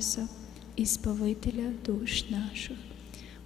Спаса і Збавителя душ наших.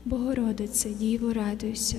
Богородице, Діво, радуйся,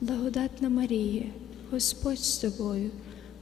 благодатна Марія, Господь з тобою,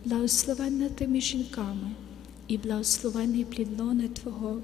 благословенна ти між жінками, і благословений плід лона Твого,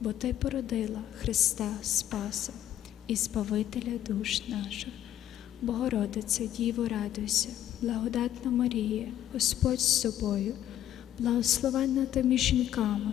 бо Ти породила Христа Спаса і Збавителя душ наших. Богородице, Діво, радуйся, благодатна Марія, Господь з тобою, благословенна ти між жінками,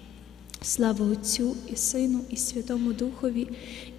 Слава Отцю і Сину, і Святому Духові,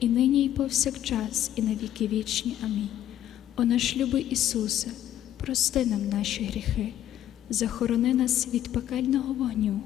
і нині, і повсякчас, і на віки вічні. Амінь. О наш любий Ісусе, прости нам наші гріхи, захорони нас від пекельного вогню,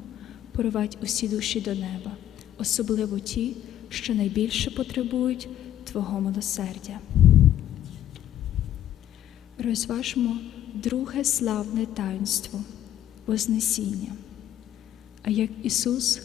провадь усі душі до неба, особливо ті, що найбільше потребують Твого милосердя. Розважмо друге славне таїнство Вознесіння. А як Ісус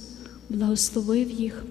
благословив їх,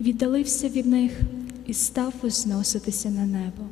віддалився від них і став возноситися на небо.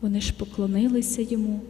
Вони ж поклонилися йому,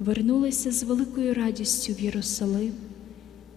вернулися з великою радістю в Єрусалим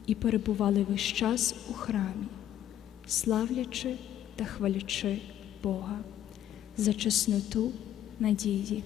і перебували весь час у храмі, славлячи та хвалячи Бога за чесноту надії.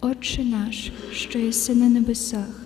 Отче наш, що єси на небесах,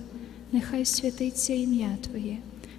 нехай святиться ім'я Твоє,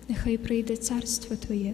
нехай прийде царство Твоє,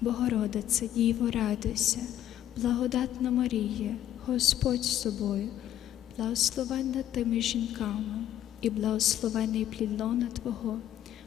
Богородице, Діво, радуйся, благодатна Марія, Господь з тобою, благословенна ти між жінками, і благословений плід лона Твого,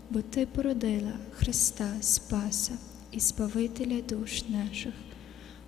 бо Ти породила Христа Спаса і Збавителя душ наших.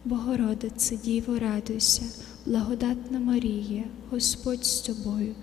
Богородице, Діво, радуйся, благодатна Марія, Господь з тобою,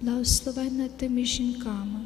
благословенна ти між жінками,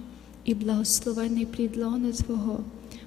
і благословений плід лона Твого,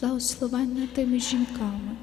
благословенна ти між жінками,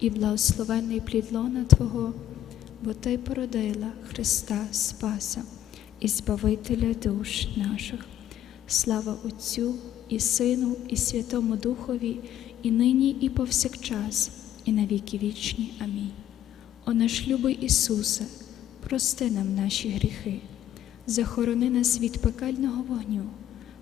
і благословенний плід лона Твого, бо Ти породила Христа Спаса і Збавителя душ наших. Слава Отцю і Сину, і Святому Духові, і нині, і повсякчас, і на віки вічні. Амінь. О наш любий Ісусе, прости нам наші гріхи, захорони нас від пекельного вогню,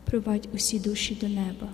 провадь усі душі до неба,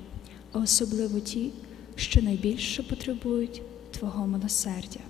а особливо ті, що найбільше потребують Твого милосердя.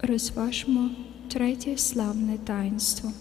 Розважмо третє славне таїнство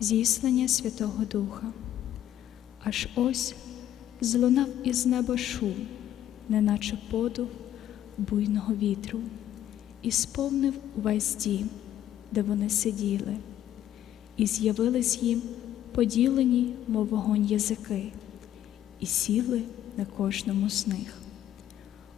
зіслання Святого Духа. Аж ось злунав із неба шум, неначе подув буйного вітру, і сповнив увесь дім, де вони сиділи, і з'явились їм поділені, мов вогонь язики, і сіли на кожному з них.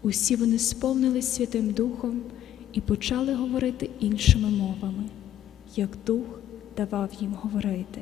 Усі вони сповнились Святим Духом і почали говорити іншими мовами, як Дух давав їм говорити,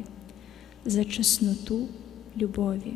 за чесноту любові.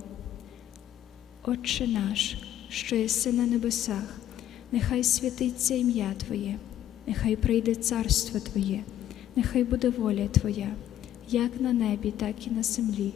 Отче наш, що єси на небесах, нехай святиться ім'я Твоє, нехай прийде царство Твоє, нехай буде воля Твоя, як на небі, так і на землі.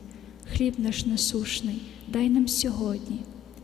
Хліб наш насушний, дай нам сьогодні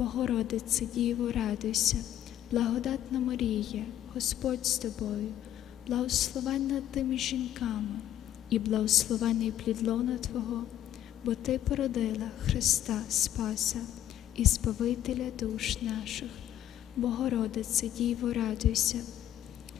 Богородице, Діво, радуйся, благодатна Марія, Господь з тобою, благословенна ти між жінками, і благословений плід лона Твого, бо Ти породила Христа Спаса і Збавителя душ наших. Богородице, Діво, радуйся,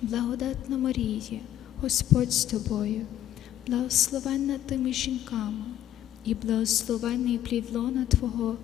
благодатна Марія, Господь з тобою, благословенна ти між жінками, і благословений плід лона Твого,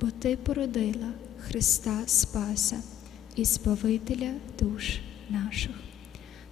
бо Ти породила Христа Спаса і Збавителя душ наших.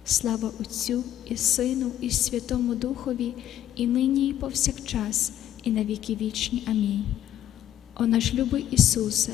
Слава Отцю і Сину, і Святому Духові, і нині, і повсякчас, і на віки вічні. Амінь. О наш любий Ісусе,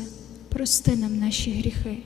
прости нам наші гріхи,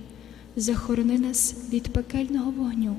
захорони нас від пекельного вогню,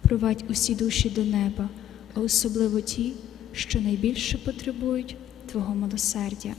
провадь усі душі до неба, а особливо ті, що найбільше потребують Твого милосердя.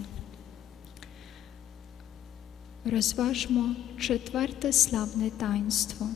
Розважмо четверте славне таїнство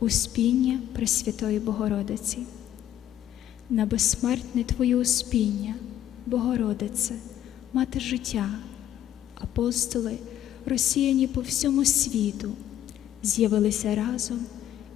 Успіння Пресвятої Богородиці. На безсмертне Твоє успіння, Богородице, Мати життя, апостоли, розсіяні по всьому світу, з'явилися разом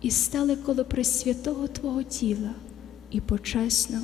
і стали коло Пресвятого Твого тіла і почесно,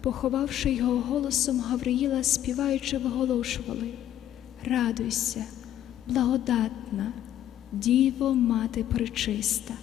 поховавши його голосом Гавриїла, співаючи, виголошували Радуйся, благодатна, Діво, Мати пречиста,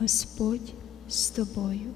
Господь з тобою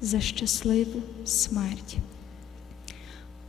за щасливу смерть.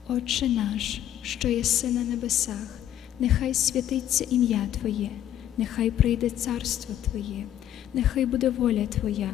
Отче наш, що єси на небесах, нехай святиться ім'я Твоє, нехай прийде царство Твоє, нехай буде воля Твоя,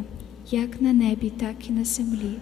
як на небі, так і на землі.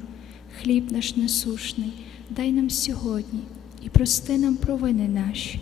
Хліб наш насушний, дай нам сьогодні і прости нам провини наші,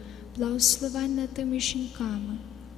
благословенна ти між жінками,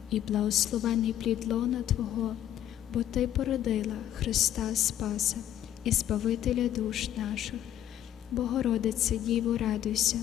і благословений плід лона Твого, бо Ти породила Христа Спаса і Збавителя душ наших. Богородице, Діво, радуйся,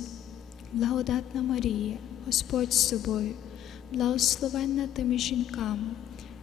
благодатна Марія, Господь з тобою, благословенна ти між жінками,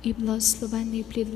і благословений плід лона